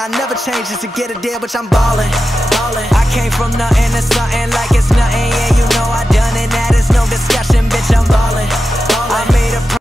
I never change just to get a deal, but I'm ballin', ballin'. I came from nothing to something like it's nothing. Yeah, you know I done it. That is no discussion, bitch. I'm ballin', ballin'. I made a.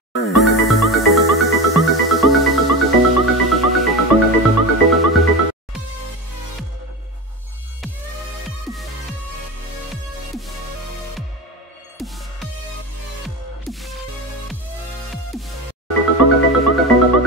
Thank